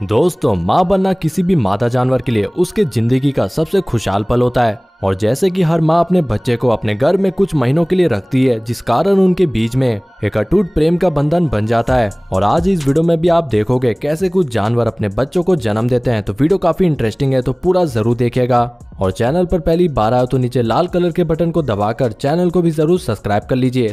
दोस्तों, माँ बनना किसी भी मादा जानवर के लिए उसके ज़िंदगी का सबसे खुशहाल पल होता है। और जैसे कि हर माँ अपने बच्चे को अपने घर में कुछ महीनों के लिए रखती है, जिस कारण उनके बीच में एक अटूट प्रेम का बंधन बन जाता है। और आज इस वीडियो में भी आप देखोगे कैसे कुछ जानवर अपने बच्चों को जन्म देते हैं तो वीडियो काफ़ी इंटरेस्टिंग है तो पूरा ज़रूर देखेगा और चैनल पर पहली बार आए तो नीचे लाल कलर के बटन को दबाकर चैनल को भी ज़रूर सब्सक्राइब कर लीजिए।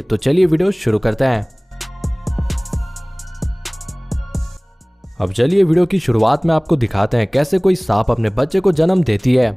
तो चलिए वीडियो शुरू करते हैं। अब चलिए वीडियो की शुरुआत में आपको दिखाते हैं कैसे कोई सांप अपने बच्चे को जन्म देती है।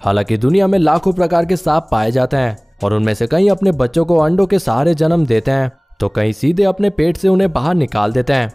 हालाँकि दुनिया में लाखों प्रकार के सांप पाए जाते हैं और उनमें से कई अपने बच्चों को अंडों के सहारे जन्म देते हैं तो कई सीधे अपने पेट से उन्हें बाहर निकाल देते हैं।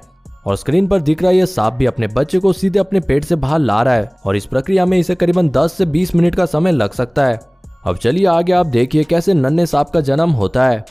और स्क्रीन पर दिख रहा यह सांप भी अपने बच्चे को सीधे अपने पेट से बाहर ला रहा है और इस प्रक्रिया में इसे करीबन 10 से 20 मिनट का समय लग सकता है। अब चलिए आगे आप देखिए कैसे नन्हे सांप का जन्म होता है।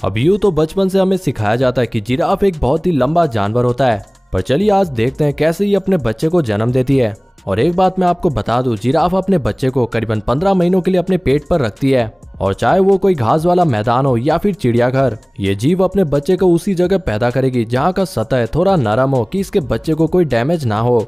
अब यूँ तो बचपन से हमें सिखाया जाता है कि जिराफ एक बहुत ही लंबा जानवर होता है। पर चलिए आज देखते हैं कैसे ये अपने बच्चे को जन्म देती है। और एक बात मैं आपको बता दूँ, जिराफ अपने बच्चे को करीबन 15 महीनों के लिए अपने पेट पर रखती है। और चाहे वो कोई घास वाला मैदान हो या फिर चिड़ियाघर, ये जीव अपने बच्चे को उसी जगह पैदा करेगी जहाँ का सतह थोड़ा नरम हो कि इसके बच्चे को कोई डैमेज ना हो।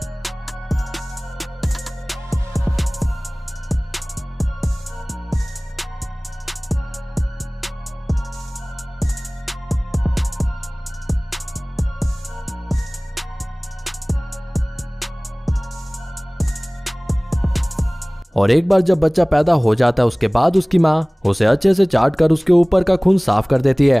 और एक बार जब बच्चा पैदा हो जाता है, उसके बाद उसकी माँ उसे अच्छे से चाट कर उसके ऊपर का खून साफ़ कर देती है।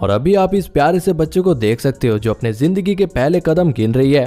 और अभी आप इस प्यारे से बच्चे को देख सकते हो, जो अपने ज़िंदगी के पहले कदम गिन रही है।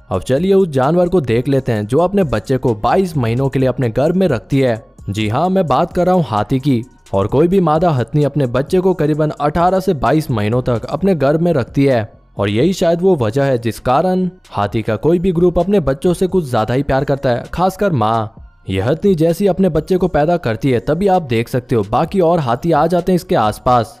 अब चलिए उस जानवर को देख लेते हैं, जो अपने बच्चे को 22 महीनों के लिए अपने गर्भ में रखती है। जी हाँ मैं बात कर रहा हूँ हाथी की। और कोई भी मादा हथनी अपने बच्चे को करीबन 18 से 22 महीनों तक अपने गर्भ में रखती है। और यही शायद वो वजह है जिस कारण हाथी का कोई भी ग्रुप अपने बच्चों से कुछ ज़्यादा ही प्यार करता है, खासकर माँ। यह हथनी जैसी अपने बच्चे को पैदा करती है, तभी आप देख सकते हो, बाकी और हाथी आ जाते हैं इसके आसपास।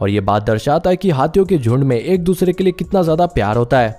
और ये बात दर्शाता है कि हाथियों के झुंड में एक दूसरे के लिए कितना ज़्यादा प्यार होता है।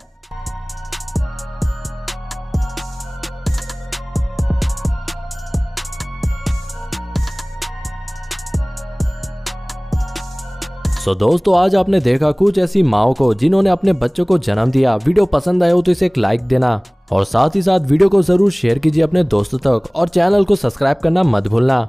सो दोस्तों, आज आपने देखा कुछ ऐसी माओ को जिन्होंने अपने बच्चों को जन्म दिया। वीडियो पसंद आया हो तो इसे एक लाइक देना। और साथ ही साथ वीडियो को ज़रूर शेयर कीजिए अपने दोस्तों तक और चैनल को सब्सक्राइब करना मत भूलना।